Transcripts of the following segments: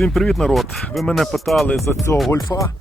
Всім привіт, народ! Ви мене питали за цього гольфа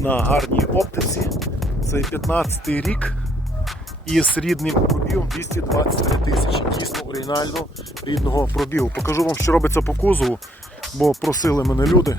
на гарній оптиці. Це 15-й рік із рідним пробігом 223 тисячі. Дійсно оригінально рідного пробігу. Покажу вам, що робиться по кузову, бо просили мене люди.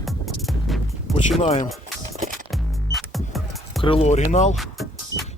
Починаємо. Крило оригінал,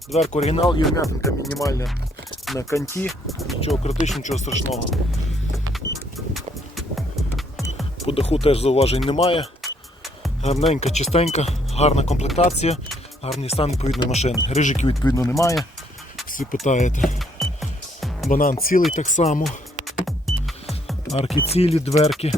дверка оригінал і вм'ятинка мінімальна на канті. Нічого критичного, нічого страшного. По даху теж зауважень немає. Гарненька, чистенька, гарна комплектація, гарний стан відповідної машини. Рижиків відповідно немає. Всі питаєте. Банан цілий так само. Арки цілі, дверки.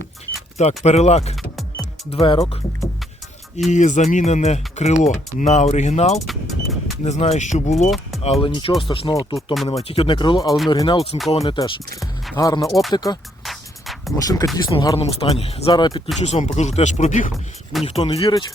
Так, перелак дверок. І замінене крило на оригінал. Не знаю, що було, але нічого страшного тут тому немає. Тільки одне крило, але на оригінал оцинковане теж. Гарна оптика. Машинка дійсно в гарному стані. Зараз я підключуся, вам покажу теж пробіг. Ніхто не вірить.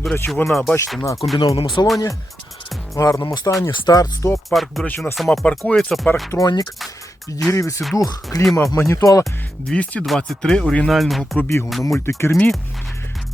До речі, вона, бачите, на комбінованому салоні. В гарному стані. Старт, стоп. Парк, до речі, вона сама паркується, парктронік. Підігрів дух, кліма, магнітола. 223 оригінального пробігу на мультикермі.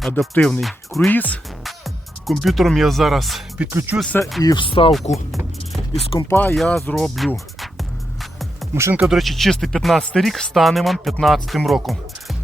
Адаптивний круїз. Комп'ютером я зараз підключуся і вставку із компа я зроблю. Машинка, до речі, чистий 15 рік, стане вам 15 роком.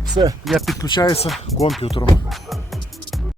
Все, я підключаюся комп'ютером.